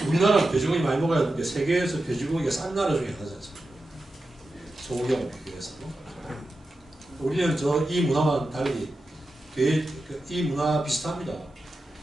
우리나라 돼지고기 많이 먹어야 되는데 세계에서 돼지고기가 싼 나라 중에 하나지 않습니까? 소고기하고 비교해서 우리는 저 이 문화와 달리 돼, 그, 이 문화 비슷합니다.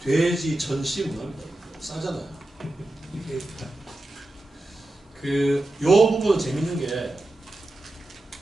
돼지 전시 문화입니다. 싸잖아요. 그 요 부분 재밌는 게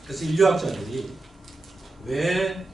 그래서 인류학자들이 왜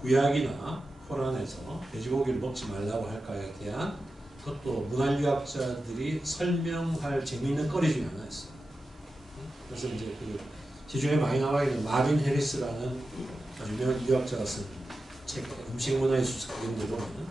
구약이나 코란에서 돼지고기를 먹지 말라고 할까에 대한 그것도 문화인류학자들이 설명할 재미있는 거리 중에 하나였어요. 그래서 이제 그 지중해 많이 나와 있는 마빈 해리스라는 유명한 인류학자가 쓴 책, 음식 문화의 수사 이런 데 보면은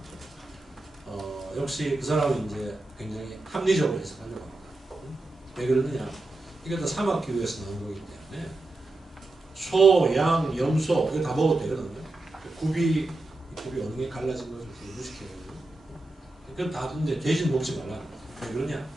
어, 역시 그 사람은 이제 굉장히 합리적으로 해석하려고 합니다. 응? 왜 그러느냐? 이게 다 사막 기후에서 나온 거기 때문에 소, 양, 염소 이거 다 먹어도 되거든요. 굽이 이 굽이 어느 게 갈라진 거죠. 무식해가지고. 그건 다 근데 돼지는 먹지 말라. 왜 그러냐?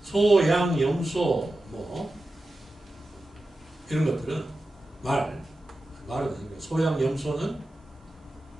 소, 양, 염소 뭐 이런 것들은 말 말은 아니고 소양 염소는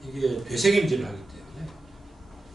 이게 되새김질을 하기 때문에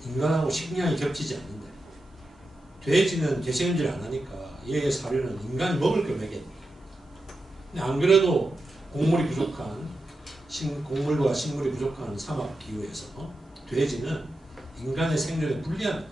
인간하고 식량이 겹치지 않는데 돼지는 되새김질 안 하니까 얘의 사료는 인간이 먹을 걸 먹여야 안 그래도 곡물이 부족한 식, 곡물과 식물이 부족한 사막 기후에서 돼지는 인간의 생존에 불리한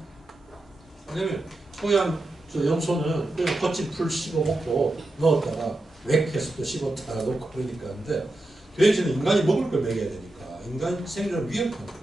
거예요. 왜냐면 소양 저 염소는 그냥 거친 풀 씹어 먹고 넣었다가 웩해서 또 씹었다가 놓고 그러니까 근데 돼지는 인간이 먹을 걸 먹여야 되니까 인간 생존 위협한 거죠.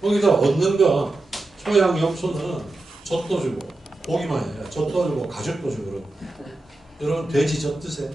거기다 얻는 건 소양 염소는 젖도 주고 고기만 아니라 젖도 주고 가죽도 주고 그러고 여러분 돼지 젖 드세요.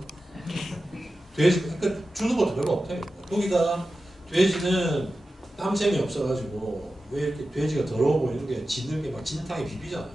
돼지 그러니까 주는 것도 별로 없대요. 거기다 돼지는 땀샘이 없어가지고 왜 이렇게 돼지가 더러워 보이는 게 짖는 게 막 진탕이 비비잖아요.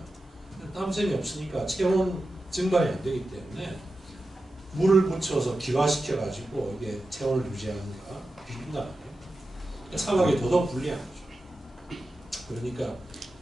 땀샘이 없으니까 체온 증발이 안 되기 때문에 물을 묻혀서 기화시켜가지고 이게 체온을 유지하는가 비빈단 말이에요. 그러니까 사막에 더더 불리한 거죠. 그러니까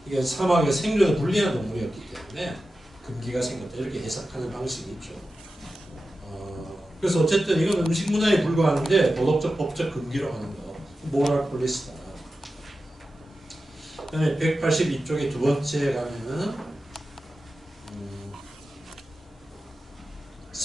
이게 사막에 생존에 불리한 동물이었기 때문에 금기가 생겼다 이렇게 해석하는 방식이 있죠. 어, 그래서 어쨌든 이건 음식 문화에 불과하는데 도덕적 법적 금기로 하는 거 모랄 폴리스다. 그 다음에 182쪽의 두 번째 가면은 음,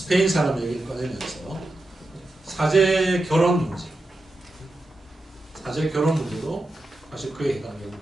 스페인 사람 얘기를 꺼내면서 사제 결혼 문제, 사제 결혼 문제도 사실 그에 해당됩니다.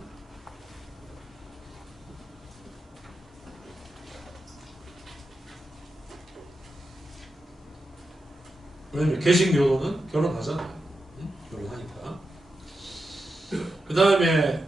왜냐면 개신교도는 결혼하잖아요. 응? 결혼하니까. 그 다음에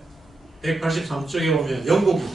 183쪽에 보면 영국인,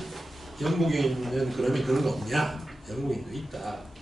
영국인은 그러면 그런 거 없냐? 영국인도 있다.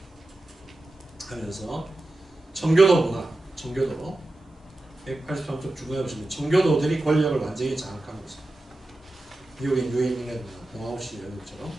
하면서 청교도 문화, 청교도 183쪽 중간에 보시면 청교도들이 권력을 완전히 장악한. 미국의 뉴잉글랜드, 공화국시 이런 것처럼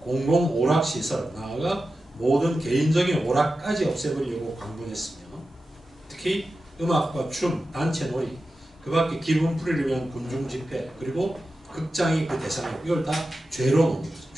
공공 오락 시설, 나아가 모든 개인적인 오락까지 없애버리려고 광분했으며 특히 음악과 춤, 단체 놀이, 그 밖에 기분 풀이를 위한 군중 집회, 그리고 극장이 그 대상이고 이걸 다 죄로 놓는 거죠.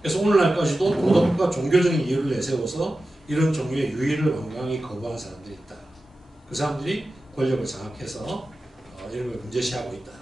그래서 오늘날까지도 도덕과 종교적인 이유를 내세워서 이런 종류의 유의를 완강히 거부하는 사람들이 있다. 그 사람들이 권력을 장악해서 어, 이런 걸 문제시하고 있다.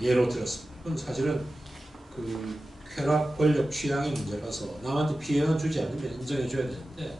예로 들었습니다. 그건 사실은 그 쾌락, 권력, 취향의 문제라서 남한테 피해는 주지 않으면 인정해줘야 되는데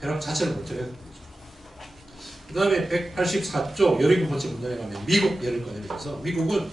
쾌락 자체를 못해요. 그 다음에 184쪽 17번째 문장에 가면 미국 예를 꺼내면서 미국은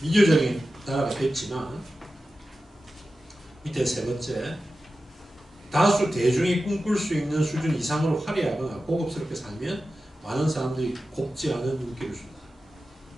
민주적인 나라가 됐지만 밑에 세 번째 다수 대중이 꿈꿀 수 있는 수준 이상으로 화려하거나 고급스럽게 살면 많은 사람들이 곱지 않은 눈길을 준다.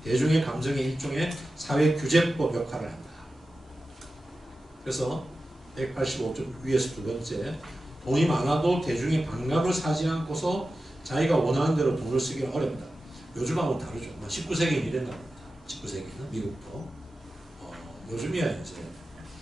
대중의 감정의 일종의 사회 규제법 역할을 한다. 그래서 185쪽 위에서 두 번째 돈이 많아도 대중의 반감을 사지 않고서 자기가 원하는 대로 돈을 쓰기는 어렵다. 요즘하고는 다르죠. 19세기는 이랬나 봅니다. 19세기는 미국도 어, 요즘이야 이제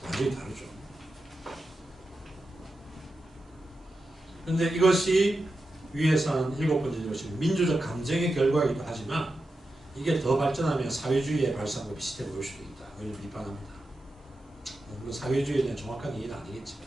완전히 다르죠. 그런데 이것이 위에서 한 일곱 번째 보시면 민주적 감정의 결과이기도 하지만 이게 더 발전하면 사회주의의 발상과 비슷해 보일 수도 있다. 이걸 비판합니다. 어, 물론 사회주의에 대한 정확한 이해는 아니겠지만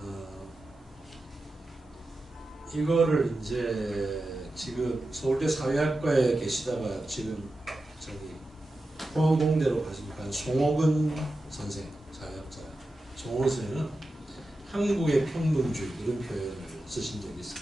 어, 이거를 이제 지금 서울대 사회학과에 계시다가 지금 저기 포항공대로 가시니까 송옥은 선생 사회학자 송옥은 선생은 한국의 평등주의 이런 표현을 쓰신 적이 있어요.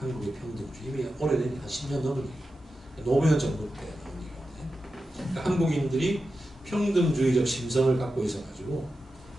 한국의 평등주의 이미 오래된 한 10년 넘은 얘기예요. 노무현 정부 때 나온 얘기인데 그러니까 한국인들이 평등주의적 심성을 갖고 있어 가지고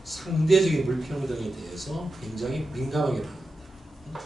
상대적인 불평등에 대해서 굉장히 민감하게 반응한다.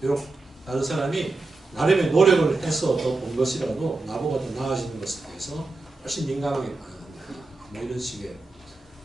비록 다른 사람이 나름의 노력을 해서 더 본 것이라도 나보다 더 나아지는 것에 대해서 훨씬 민감하게 반응한다. 뭐 이런 식의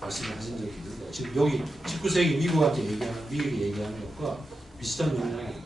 말씀을 하신 적이 있는데 지금 여기 19세기 미국한테 얘기하는 미국이 얘기하는 것과 비슷한 맥락이에요.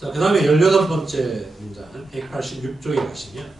자, 그 다음에 18번째 문장 186쪽에 가시면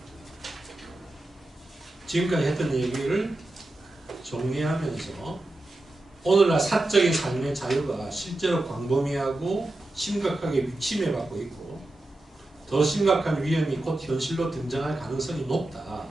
지금까지 했던 얘기를 정리하면서 오늘날 사적인 삶의 자유가 실제로 광범위하고 심각하게 침해받고 있고 더 심각한 위험이 곧 현실로 등장할 가능성이 높다.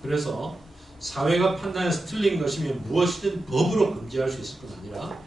그래서 사회가 판단해서 틀린 것이면 무엇이든 법으로 금지할 수 있을 뿐 아니라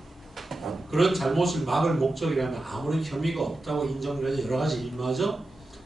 그런 잘못을 막을 목적이라면 아무런 혐의가 없다고 인정되는 여러 가지 일마저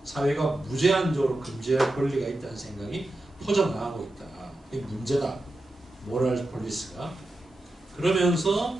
사회가 무제한적으로 금지할 권리가 있다는 생각이 퍼져나가고 있다. 이게 문제다. 모랄 폴리스가. 그러면서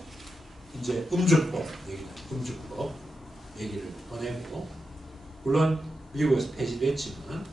이제 음주법 얘기다. 음주법 얘기를 꺼내고 물론 미국에서 폐지됐지만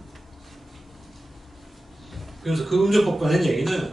그래서 그 음주법 꺼낸 얘기는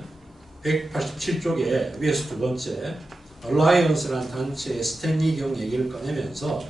187쪽에 위에서 두 번째 얼라이언스라는 단체의 스탠리 경 얘기를 꺼내면서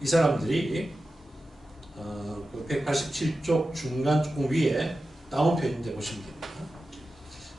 이 사람들이 어, 그 187쪽 중간 조금 위에 다운표인데 보시면 됩니다.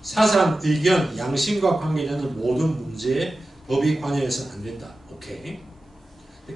사상, 의견, 양심과 관계되는 모든 문제에 법이 관여해서는 안 된다. 오케이.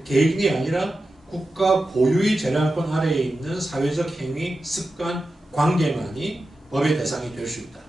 개인이 아니라 국가 고유의 재량권 아래에 있는 사회적 행위, 습관, 관계만이 법의 대상이 될 수 있다.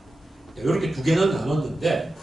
이렇게 두 개는 나눴는데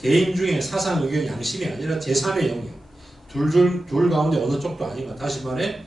개인 중에 사상, 의견, 양심이 아니라 제3의 영역 둘, 둘, 둘 가운데 어느 쪽도 아니고 다시 말해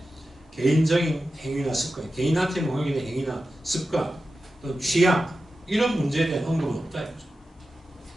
개인적인 행위나 습관, 개인한테 목적인 행위나 습관, 또 취향 이런 문제에 대한 언급은 없다 이거죠.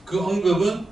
그 언급은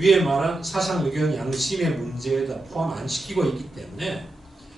위에 말한 사상, 의견, 양심의 문제에다 포함 안 시키고 있기 때문에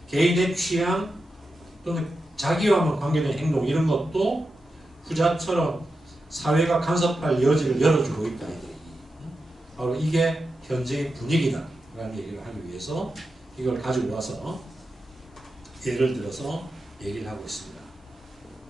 개인의 취향 또는 자기와만 관계된 행동 이런 것도 후자처럼 사회가 간섭할 여지를 열어주고 있다. 바로 이게 현재의 분위기다 라는 얘기를 하기 위해서 이걸 가지고 와서 예를 들어서 얘기를 하고 있습니다.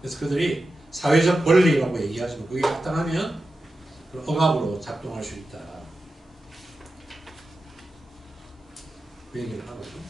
그래서 그들이 사회적 권리라고 얘기하지만 그게 나타나면 억압으로 작동할 수 있다. 그 얘기를 하거든요.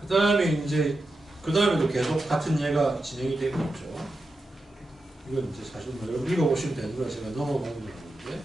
그 다음에 이제 그 다음에도 계속 같은 예가 진행이 되고 있죠. 이건 이제 사실 뭐 여러분 읽어보시면 되는 거라 제가 넘어가는 거는데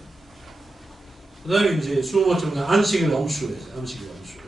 그 다음에 이제 수호모청은 안식일 엄수에서 안식일 엄수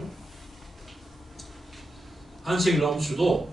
안식일 엄수도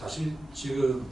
사실 지금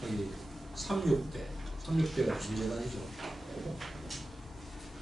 저기 36대 36대가 무슨 재단이죠?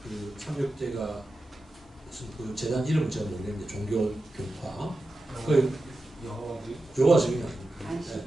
그 36대가 무슨 그 재단 이름은 제가 모르겠는데 종교 교파 그 요가 아닙니다. 네.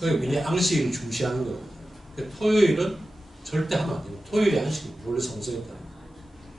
그게 굉장히 안식일을 중시하는 거거든요. 그 토요일은 절대 하면 안 돼요. 토요일이 안식일 원래 성서였다.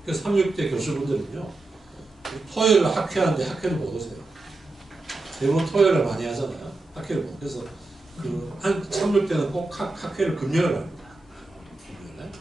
그래서 36대 교수분들은요. 토요일을 학회하는데 학회를 못 오세요. 대부분 토요일을 많이 하잖아요. 학회를 못. 그래서 그한 36대는 꼭 학, 학회를 금요일 합니다. 금요일에.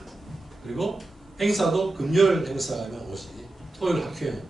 그리고 행사도 금요일 행사하면 오지. 토요일 학회는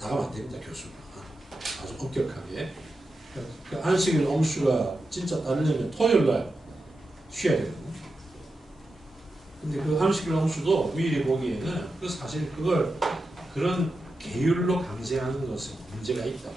나가면 안 됩니다. 교수가. 아주 엄격하게. 그 안식일 엄수가 진짜 따르려면 토요일 날 쉬어야 되거든요. 근데 그 안식일 엄수도 미리 보기에는 그 사실 그걸 그런 계율로 강제하는 것은 문제가 있다.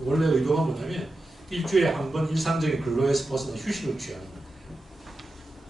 원래 의도가 뭐냐면 일주일에 한 번 일상적인 근로에서 벗어나 휴식을 취하는 거예요.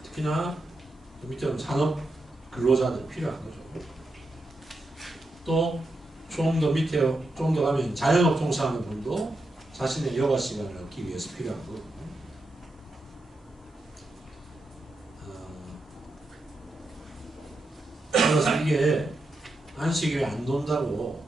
특히나 그 밑에는 산업 근로자들 필요한 거죠. 또 좀 더 밑에 좀 더 가면 자영업 종사하는 분도 자신의 여가 시간을 얻기 위해서 필요한 거거든요. 어, 그래서 이게 안식일에 안 논다고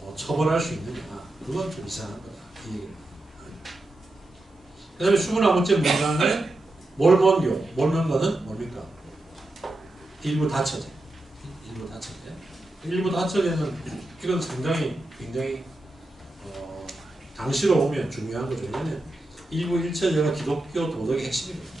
어, 처벌할 수 있느냐. 그건 좀 이상한 거다. 이 얘기를 그 다음에 21번째 문장은 몰몬교 몰몬교는 뭡니까? 일부 다처제 일부 다처제 일부 다처제는 이건 상당히 굉장히 어, 당시로 보면 중요한 거죠. 왜냐면 일부 일체제가 기독교 도덕의 핵심이거든요.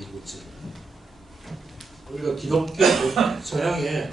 일부 일체제. 우리가 기독교 도- 서양의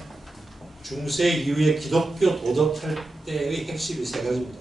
중세 이후에 기독교 도덕 할 때의 핵심이 세 가지입니다.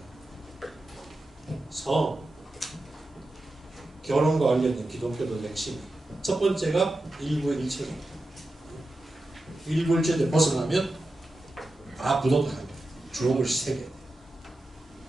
성, 결혼과 관련된 기독교 도덕 핵심. 첫 번째가 일부 일체제입니다. 일부 일체제 벗어나면 다 부도덕합니다. 주옥을 세 개.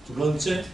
두 번째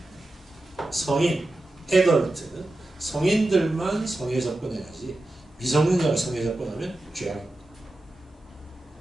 성인, 애덜트 성인들만 성에 접근해야지 미성년자가 성에 접근하면 죄악입니다.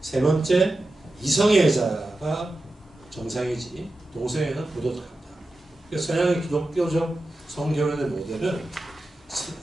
세 번째 이성애자가 정상이지 동성애는 부도덕합니다. 그래서 서양의 기독교적 성결혼의 모델은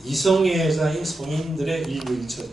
이성애자인 성인들의 일부 일처제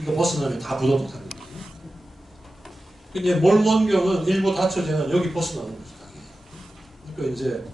이거 벗어나면 다 부도덕합니다. 근데 몰몬교는 일부 다처제는 여기 벗어나는 거죠. 그러니까 이제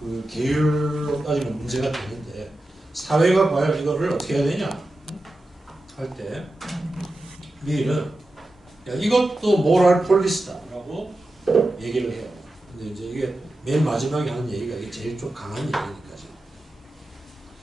그 계율로 따지면 문제가 되는데 사회가 과연 이거를 어떻게 해야 되냐 할 때 미일은 야, 이것도 모랄 폴리스다라고 얘기를 해요. 근데 이제 이게 맨 마지막에 하는 얘기가 이게 제일 좀 강한 얘기니까 지금.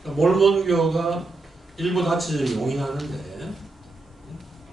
그러니까 몰몬교가 일부 다처제를 용인하는데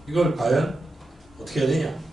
이걸 과연 어떻게 해야 되냐?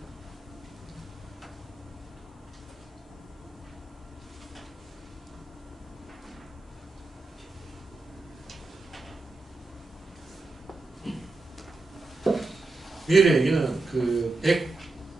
얘기는 그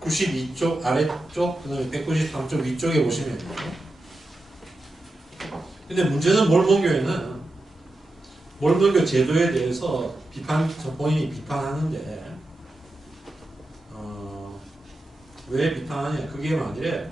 192쪽 아래쪽 그 다음에 193쪽 위쪽에 보시면 근데 문제는 몰몬교에는 몰몬교 제도에 대해서 비판 본인이 비판하는데 어, 왜 비판하냐? 그게 만일에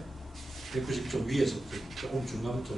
190쪽 위에서 조금 중간부터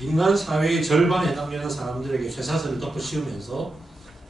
인간 사회의 절반에 해당되는 사람들에게 쇠사슬을 덮어 씌우면서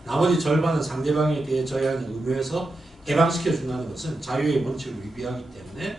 나머지 절반은 상대방에 대해 져야 하는 의무에서 해방시켜 준다는 것은 자유의 원칙을 위배하기 때문에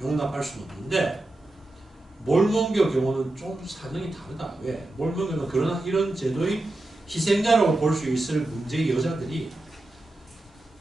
용납할 수는 없는데 몰몬교 경우는 좀 사정이 다르다. 왜? 몰몬교는 그런 이런 제도의 희생자라고 볼 수 있을 문제의 여자들이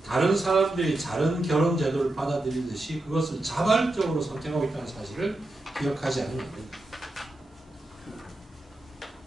다른 사람들이 다른 결혼 제도를 받아들이듯이 그것을 자발적으로 선택하고 있다는 사실을 기억하지 안 된다.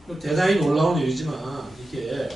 또 대단히 놀라운 일이지만 이게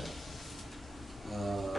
어,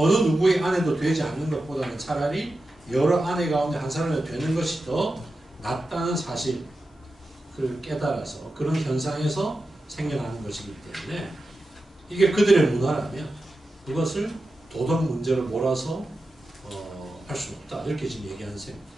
어느 누구의 아내도 되지 않는 것보다는 차라리 여러 아내 가운데 한 사람이 되는 것이 더 낫다는 사실을 깨달아서 그런 현상에서 생겨나는 것이기 때문에 이게 그들의 문화라면 그것을 도덕 문제로 몰아서 어, 할 수는 없다 이렇게 지금 얘기하는 셈입니다.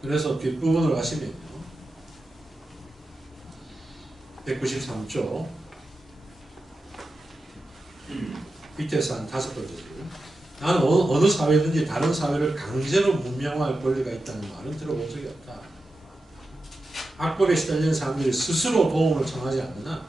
그래서 뒷부분을 가시면요. 193쪽 밑에서 한 다섯 번째 줄. 나는 어느, 어느 사회든지 다른 사회를 강제로 문명화할 권리가 있다는 말은 들어본 적이 없다. 악법에 시달리는 사람들이 스스로 도움을 청하지 않으나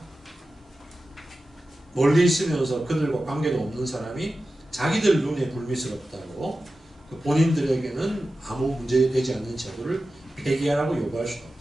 멀리 있으면서 그들과 관계도 없는 사람이 자기들 눈에 불미스럽다고 그 본인들에게는 아무 문제 되지 않는 제도를 폐기하라고 요구할 수는 없다.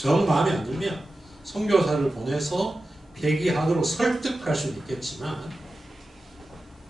정 마음에 안 들면 선교사를 보내서 폐기하도록 설득할 수는 있겠지만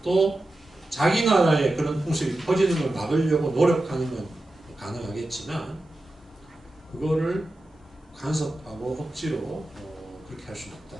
또 자기 나라에 그런 풍습이 퍼지는 걸 막으려고 노력하는 건 가능하겠지만 그거를 간섭하고 억지로 어, 그렇게 할 수는 없다.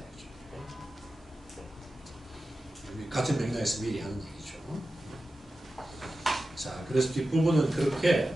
같은 맥락에서 미리 하는 얘기죠. 자, 그래서 뒷부분은 그렇게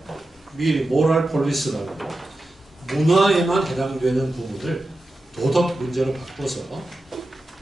미리 모랄 폴리스라고 문화에만 해당되는 부분을 도덕 문제로 바꿔서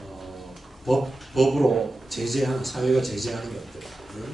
어, 법, 법으로 제재하는 사회가 제재하는 것들은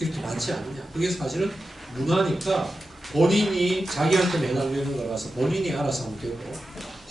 이렇게 많지 않느냐. 그게 사실은 문화니까 본인이 자기한테 해당되는 거라서 본인이 알아서 하면 되고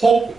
혹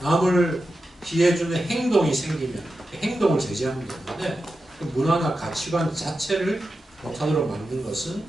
남을 피해주는 행동이 생기면 그 행동을 제재하면 되는데 그 문화나 가치관 자체를 못하도록 만든 것은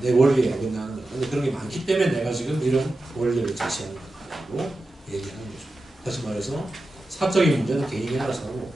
내 원리에 어긋나는 거다. 근데 그런 게 많기 때문에 내가 지금 이런 원리를 제시하는 거라고 얘기하는 거죠. 다시 말해서 사적인 문제는 개인이 알아서 하고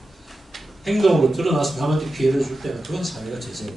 행동으로 드러나서 남한테 피해를 줄 때는 그건 사회가 제재라는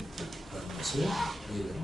것을 얘기해요.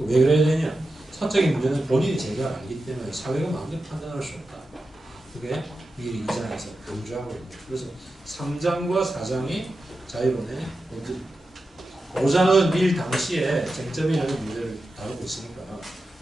왜 그래야 되냐? 사적인 문제는 본인이 제가 알기 때문에 사회가 마음대로 판단할 수 없다. 그게 미리 2장에서 강조하고 있습니다. 그래서 3장과 4장이 자유론의 본질 5장은 밀 당시에 쟁점이라는 문제를 다루고 있으니까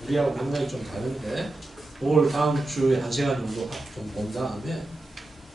우리하고 맥락이 좀 다른데 그걸 다음 주에 한 시간 정도 좀 본 다음에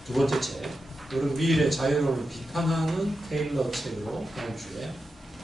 두 번째 책 그리고 밀의 자유론을 비판하는 테일러 책으로 다음 주에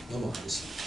넘어가겠습니다.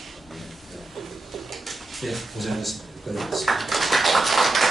네 고생하셨습니다. 여기까지 하겠습니다.